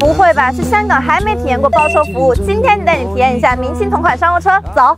不会吧？是香港还没体验过包车服务，今天就带你体验一下明星同款商务车，走。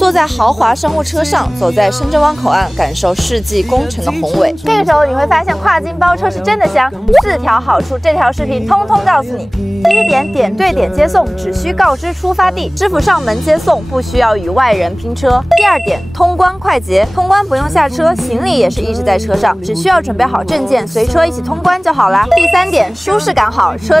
在豪华商务车上，走在深圳湾口岸，感受世纪工程的宏伟。这个时候你会发现，跨境包车是真的香。四条好处，这条视频通通告诉你。第一点，点对点接送，只需告知出发地，师傅上门接送，不需要与外人拼车。第二点，通关快捷，通关不用下车，行李也是一直在车上，只需要准备好证件，随车一起通关就好啦。第三点，舒适感好，车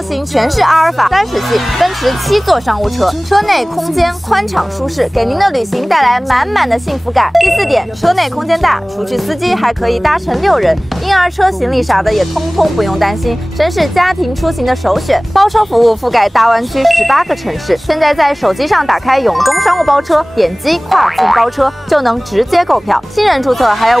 型全是阿尔法三十系奔驰七座商务车，车内空间宽敞舒适，给您的旅行带带来满满的幸福感。第四点，车内空间大，除去司机还可以搭乘六人，婴儿车、行李啥的也通通不用担心，真是家庭出行的首选。包车服务覆盖大湾区十八个城市，现在在手机上打开永东商务包车，点击跨境包车就能直接购票，新人注册还有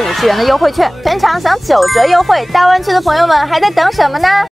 五十元的优惠券，全场享九折优惠。大湾区的朋友们还在等什么呢？